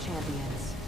champions.